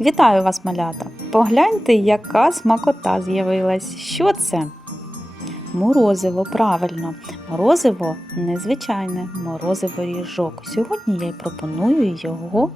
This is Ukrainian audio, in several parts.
Вітаю вас, малята! Погляньте, яка смакота з'явилась. Що це? Морозиво, правильно. Морозиво незвичайне, морозиво ріжок. Сьогодні я й пропоную його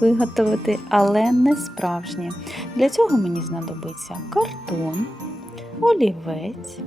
виготовити, але не справжнє. Для цього мені знадобиться картон, олівець.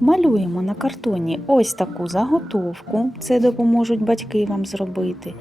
Малюємо на картоні ось таку заготовку. Це допоможуть батьки вам зробити.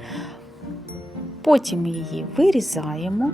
Потім її вирізаємо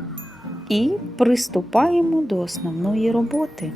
і приступаємо до основної роботи.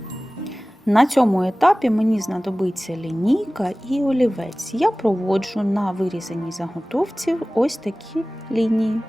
На цьому етапі мені знадобиться лінійка і олівець. Я проводжу на вирізаній заготовці ось такі лінії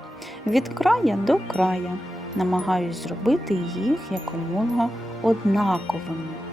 від края до края. Намагаюсь зробити їх якомога однаковими.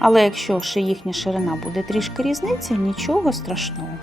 Але якщо їхня ширина буде трішки різниця, нічого страшного.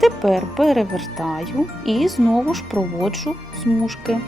Тепер перевертаю і знову ж проводжу смужки.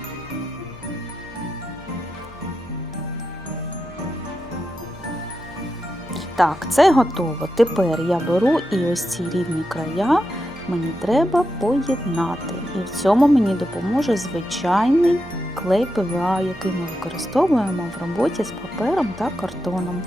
Так, це готово. Тепер я беру і ось ці рівні края мені треба поєднати. І в цьому мені допоможе звичайний клей ПВА, який ми використовуємо в роботі з папером та картоном.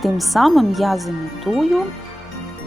Тим самим я зімітую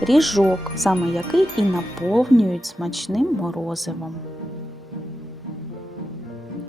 ріжок, саме який і наповнюють смачним морозивом.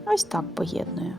Ось так поєдную.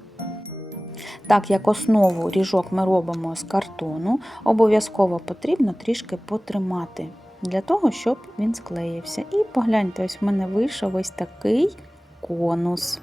Так як основу ріжок ми робимо з картону, обов'язково потрібно трішки потримати для того, щоб він склеївся. І погляньте, ось в мене вийшов ось такий конус.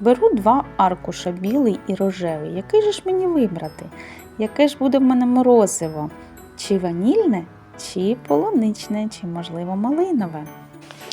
Беру два аркуша, білий і рожевий. Який же ж мені вибрати? Яке ж буде в мене морозиво? Чи ванільне, чи полуничне, чи, можливо, малинове.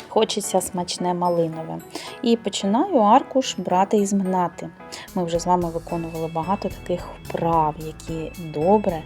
Хочеться смачне малинове. І починаю аркуш брати і зминати. Ми вже з вами виконували багато таких вправ, які добре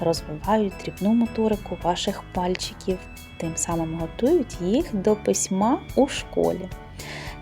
розвивають дрібну моторику ваших пальчиків, тим самим готують їх до письма у школі.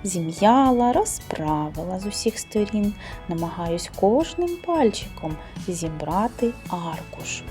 Зім'яла, розправила з усіх сторін, намагаюсь кожним пальчиком зібрати аркуш.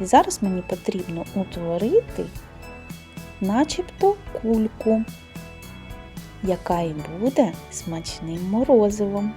І зараз мені потрібно утворити начебто кульку, яка і буде смачним морозивом.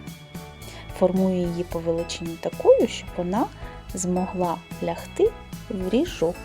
Формую її по величині такою, щоб вона змогла лягти в ріжок.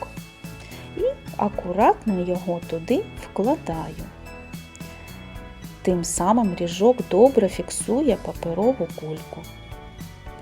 І акуратно його туди вкладаю. Тим самим ріжок добре фіксує паперову кульку.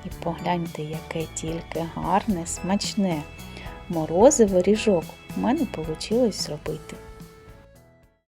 І погляньте, яке тільки гарне, смачне морозиво ріжок в мене вийшло зробити.